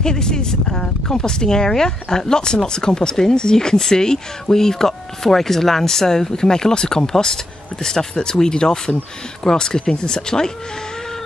Okay, this is a composting area. Uh, lots and lots of compost bins, as you can see. We've got four acres of land, so we can make a lot of compost with the stuff that's weeded off and grass clippings and such like.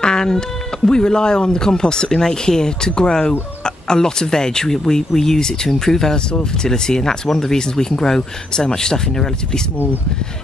And we rely on the compost that we make here to grow a, a lot of veg. We, we, we use it to improve our soil fertility, and that's one of the reasons we can grow so much stuff in a relatively small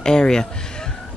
area.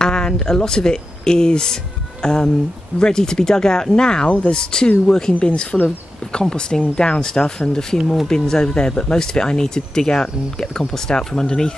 And a lot of it is um, ready to be dug out now. There's two working bins full of composting down stuff and a few more bins over there, but most of it I need to dig out and get the compost out from underneath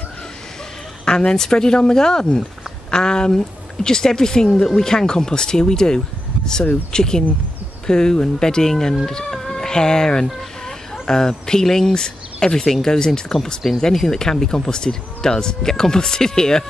and then spread it on the garden. Um, just everything that we can compost here, we do. So, chicken poo and bedding and hair and uh, peelings, everything goes into the compost bins. Anything that can be composted does get composted here.